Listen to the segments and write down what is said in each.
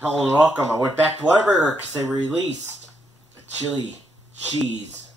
Hello and welcome. I went back to Whataburger because they released a chili cheese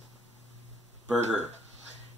burger.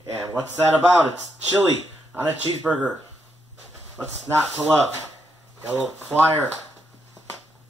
And what's that about? It's chili on a cheeseburger. What's not to love? Got a little flyer.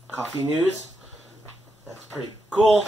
Coffee news. That's pretty cool.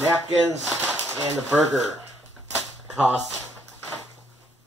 Napkins and the burger cost.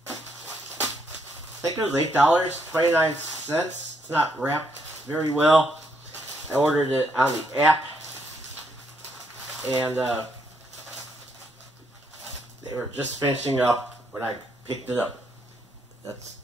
I think it was eight dollars twenty nine cents. It's not wrapped very well. I ordered it on the app, and uh, they were just finishing up when I picked it up. That's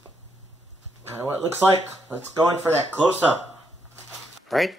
kind of what it looks like. Let's go in for that close up. Right,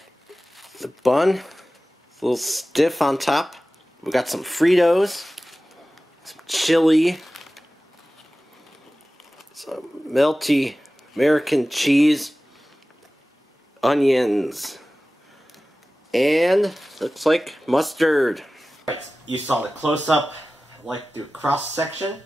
the bun, a little stiff on top. We got some Fritos, some chili, some melty American cheese, onions, and looks like mustard. Right, you saw the close up, like the cross section.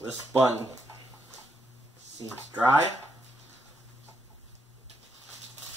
This bun seems dry,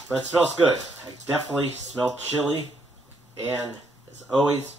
but it smells good. I definitely smell chili, and as always,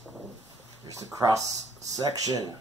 there's the cross section.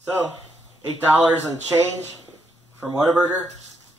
So, $8 and change from Whataburger.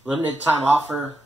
Limited time offer.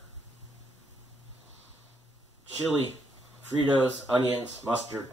Chili, Fritos, onions, mustard,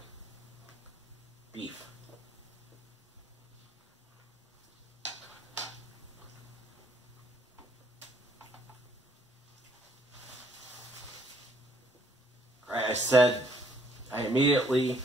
beef. I said I immediately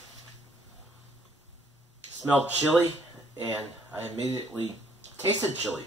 smelled chili and I immediately tasted chili.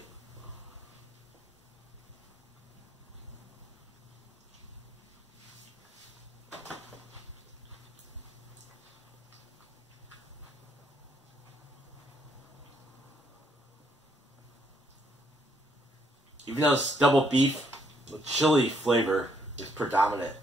Even though it's double beef, the chili flavor is predominant.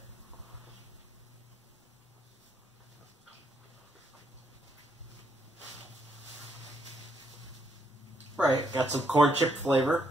Right, got some corn chip flavor.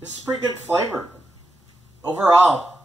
This is pretty good flavor. Overall,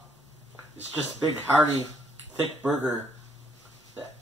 it's just a big, hearty, thick burger that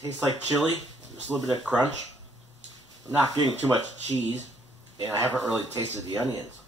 tastes like chili. Just a little bit of crunch. I'm not getting too much cheese, and I haven't really tasted the onions.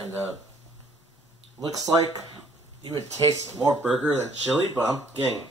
And uh, looks like you would taste more burger than chili, but I'm getting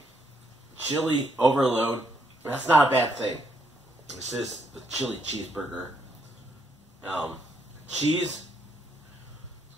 chili overload. That's not a bad thing. This is the chili cheeseburger. Um, cheese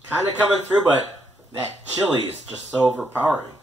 kind of coming through, but that chili is just so overpowering.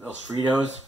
Those Fritos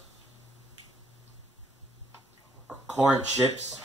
or corn chips.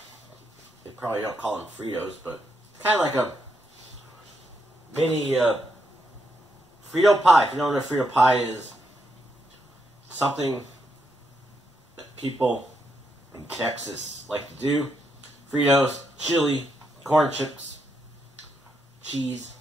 They probably don't call them Fritos, but kind of like a mini uh, Frito pie. If you know what a Frito pie is, something that people in Texas like to do. Fritos, chili, corn chips, cheese.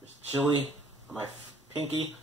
There's chili on my pinky.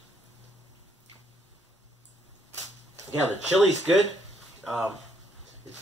Yeah, the chili's good. Um, it's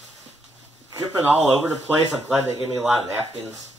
dripping all over the place. I'm glad they gave me a lot of napkins.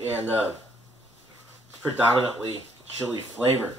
And uh, it's predominantly chili flavored.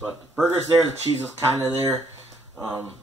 But the burger's there, the cheese is kind of there. Um,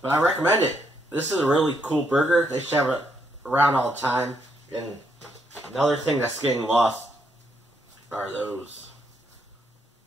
but I recommend it. This is a really cool burger. They should have it around all the time. And another thing that's getting lost are those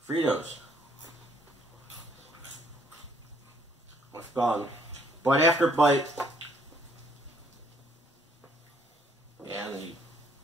Fritos. It's gone. Bite after bite. And you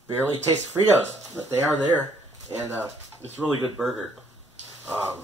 barely taste Fritos, but they are there. And uh, it's really good burger. Um,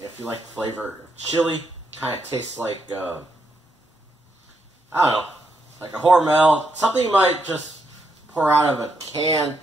if you like the flavor of chili, kind of tastes like, uh, I don't know, like a Hormel, something you might just pour out of a can,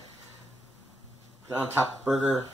put on top of burger.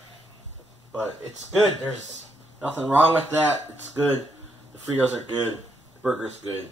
But it's good. There's nothing wrong with that. It's good. The Fritos are good. The burger's good.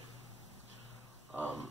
Um,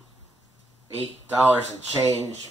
Eight dollars and change.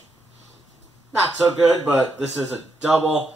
Not so good, but this is a double.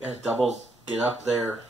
And doubles get up there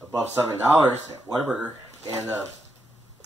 above seven dollars at Whataburger, and uh,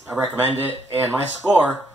I recommend it. And my score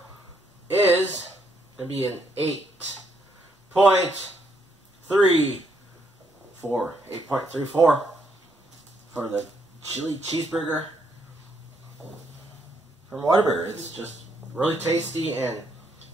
is gonna be an eight point three four, eight point three four for the chili cheeseburger from Whataburger. It's just really tasty and it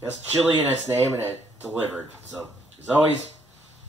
has chili in its name and it delivered. So as always,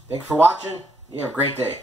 thank you for watching. You have a great day.